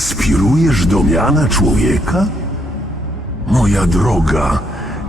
aspirujesz do miana człowieka? Moja droga,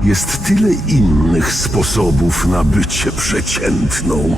jest tyle innych sposobów na bycie przeciętną.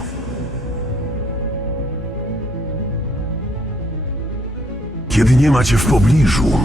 Kiedy nie macie w pobliżu,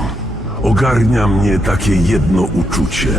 ogarnia mnie takie jedno uczucie.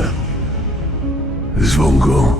Zwą go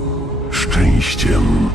szczęściem.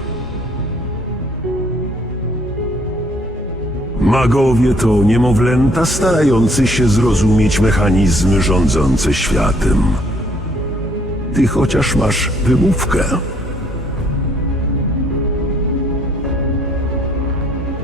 Magowie to niemowlęta starający się zrozumieć mechanizmy rządzące światem. Ty chociaż masz wymówkę.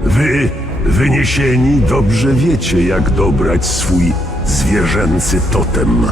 Wy, wyniesieni, dobrze wiecie, jak dobrać swój zwierzęcy totem.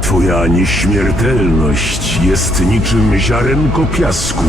Twoja nieśmiertelność jest niczym ziarenko piasku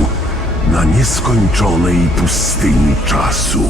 na nieskończonej pustyni czasu.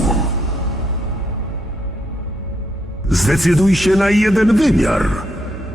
Zdecyduj się na jeden wymiar.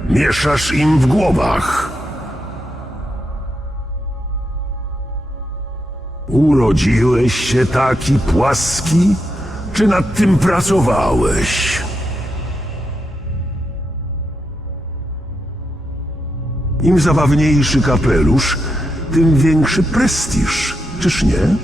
Mieszasz im w głowach. Urodziłeś się taki płaski, czy nad tym pracowałeś? Im zabawniejszy kapelusz, tym większy prestiż, czyż nie?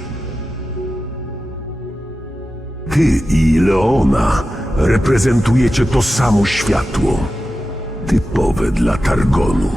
Ty i Leona reprezentujecie to samo światło, typowe dla Targonu.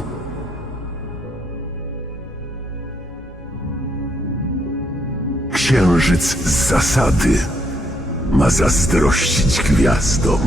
Księżyc z zasady ma zazdrościć gwiazdom.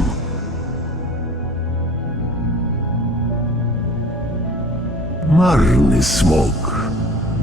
Marny smok,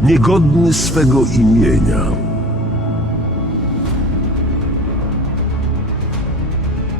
niegodny swego imienia.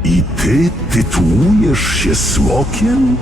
I ty tytułujesz się smokiem?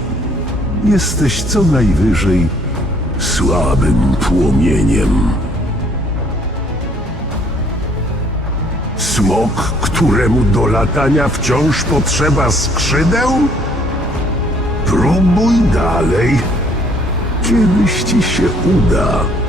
Jesteś co najwyżej słabym płomieniem. Smok, któremu do latania wciąż potrzeba skrzydeł? Próbuj dalej. Kiedyś ci się uda.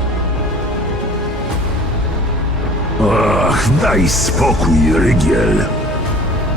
Daj spokój, Rygiel.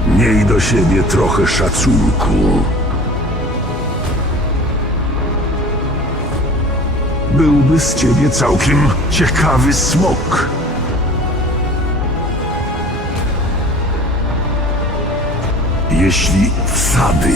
Miej do siebie trochę szacunku. Byłby z ciebie całkiem ciekawy smok. Jeśli wsady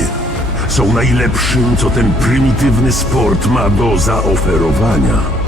są najlepszym, co ten prymitywny sport ma do zaoferowania,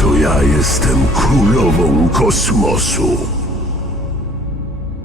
to ja jestem królową kosmosu.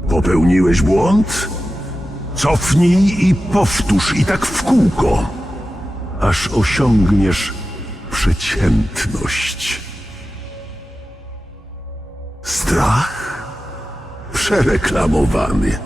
Popełniłeś błąd? Cofnij i powtórz i tak w kółko, aż osiągniesz przeciętność. Strach przereklamowany.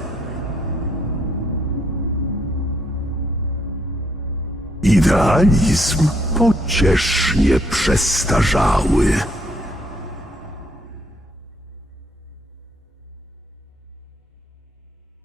Idealizm pociesznie przestarzały.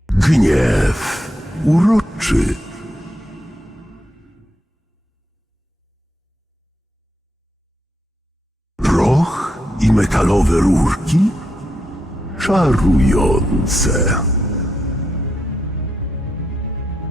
Gniew uroczy. Proch i metalowe rurki czarujące.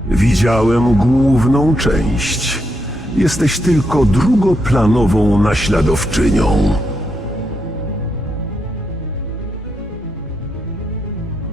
Widziałem główną część. Jesteś tylko drugoplanową naśladowczynią.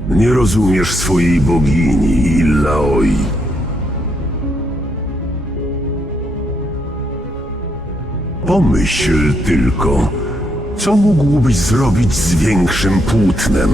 Nie rozumiesz swojej bogini, Illaoi. Pomyśl tylko, co mógłbyś zrobić z większym płótnem.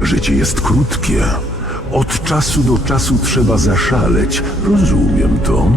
Życie jest krótkie. Od czasu do czasu trzeba zaszaleć. Rozumiem to.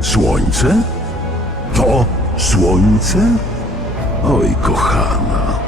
Słońce? To słońce? Oj, kochana.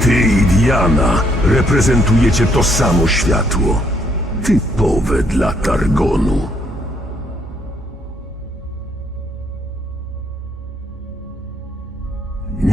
Ty i Diana reprezentujecie to samo światło. Typowe dla Targonu.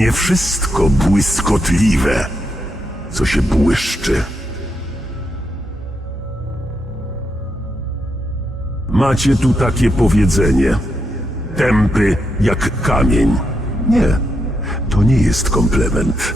Nie wszystko błyskotliwe, co się błyszczy. Macie tu takie powiedzenie. Tępy jak kamień. Nie, to nie jest komplement.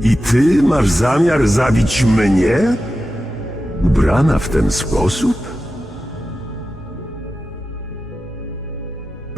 I ty masz zamiar zabić mnie? Ubrana w ten sposób?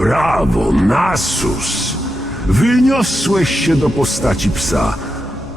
Brawo, Nasus! Wyniosłeś się do postaci psa.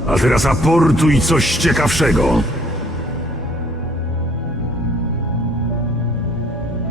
A teraz aportuj coś ciekawszego.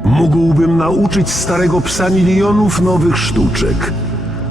Mógłbym nauczyć starego psa milionów nowych sztuczek,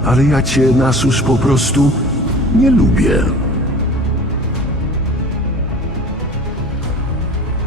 ale ja cię, Nasus, po prostu nie lubię.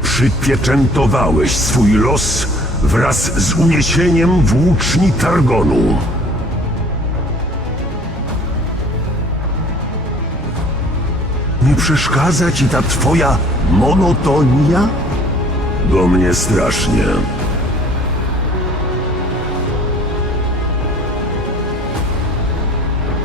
Przypieczętowałeś swój los wraz z uniesieniem włóczni Targonu. Nie przeszkadza ci ta twoja monotonia? Do mnie strasznie.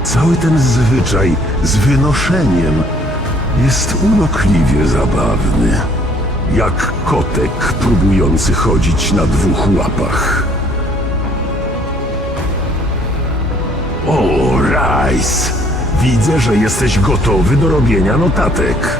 Cały ten zwyczaj z wynoszeniem jest urokliwie zabawny. Jak kotek próbujący chodzić na dwóch łapach. O, Rice! Widzę, że jesteś gotowy do robienia notatek.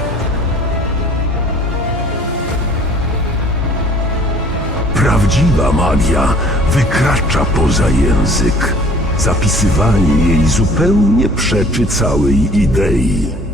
Prawdziwa magia wykracza poza język. Zapisywanie jej zupełnie przeczy całej idei.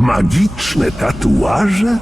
Magiczne tatuaże?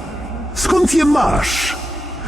Skąd je masz?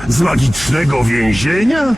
Z magicznego więzienia?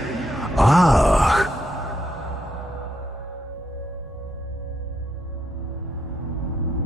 Ach,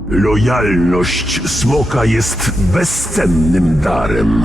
Lojalność smoka jest bezcennym darem.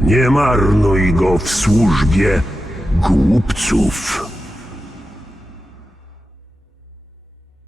Nie marnuj go w służbie głupców.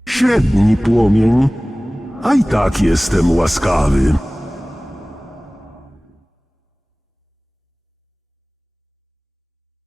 Średni płomień, a i tak jestem łaskawy.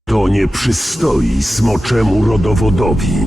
To nie przystoi smoczemu rodowodowi.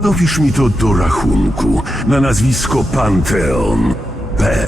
Dowisz mi to do rachunku na nazwisko Panteon. P.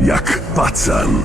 Jak pacan.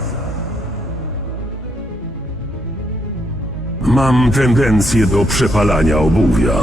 Mam tendencję do przepalania obuwia.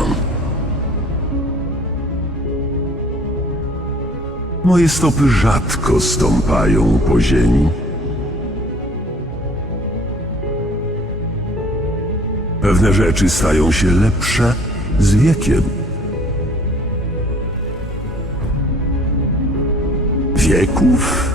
Moje stopy rzadko stąpają po ziemi. Pewne rzeczy stają się lepsze z wiekiem. Wieków?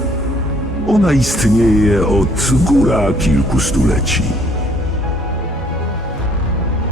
Ona istnieje od góra kilku stuleci.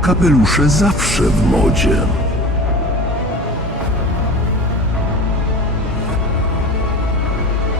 Kapelusze zawsze w modzie.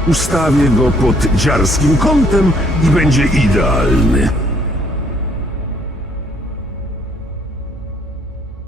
Ustawię go pod dziarskim kątem i będzie idealny.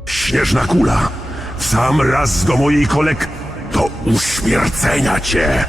Śnieżna kula, w sam raz do mojej kolek do uśmiercenia cię!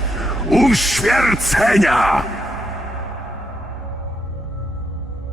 Uśmiercenia!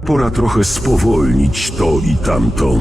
Pora trochę spowolnić to i tamto.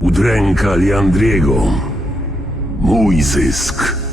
Udręka Liandriego. Mój zysk.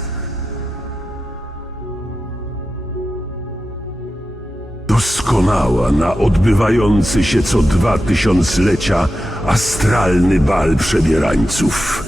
Doskonała na odbywający się co dwa tysiąclecia astralny bal przebierańców.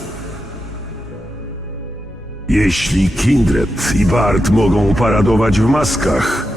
Jeśli Kindred i Bart mogą paradować w maskach,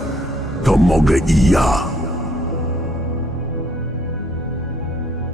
to mogę i ja.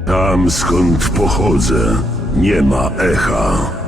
Tam skąd pochodzę, nie ma echa.